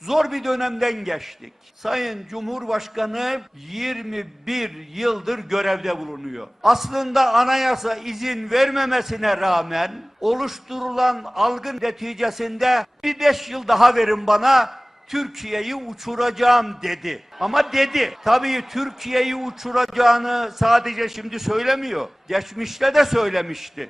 Zor bir dönemden geçtik. Sayın Cumhurbaşkanı 21 yıldır görevde bulunuyor. Aslında anayasa izin vermemesine rağmen oluşturulan algı neticesinde bir beş yıl daha verin bana Türkiye'yi uçuracağım dedi. Ama dedi. Tabii Türkiye'yi uçuracağını sadece şimdi söylemiyor. Geçmişte de söylemişti.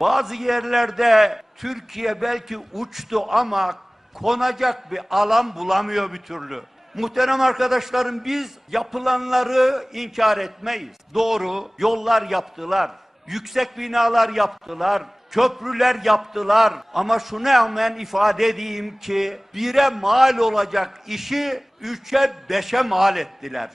Bazı yerlerde Türkiye belki uçtu ama konacak bir alan bulamıyor bir türlü. Muhterem arkadaşlarım biz yapılanları inkar etmeyiz. Doğru yollar yaptılar. Yüksek binalar yaptılar. Köprüler yaptılar. Ama şunu hemen ifade edeyim ki bire mal olacak işi üçe beşe mal ettiler.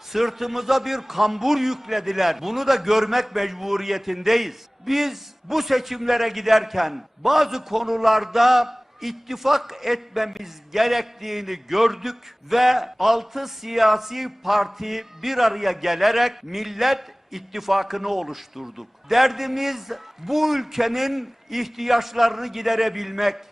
Sırtımıza bir kambur yüklediler. Bunu da görmek mecburiyetindeyiz. Biz bu seçimlere giderken bazı konularda ittifak etmemiz gerektiğini gördük ve altı siyasi parti bir araya gelerek Millet İttifakını oluşturduk. Derdimiz bu ülkenin ihtiyaçlarını giderebilmek,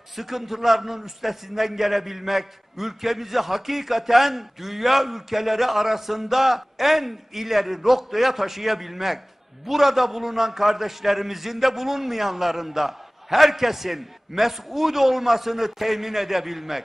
sıkıntılarının üstesinden gelebilmek, ülkemizi hakikaten dünya ülkeleri arasında en ileri noktaya taşıyabilmek. Burada bulunan kardeşlerimizin de bulunmayanların da herkesin mes'ud olmasını temin edebilmek.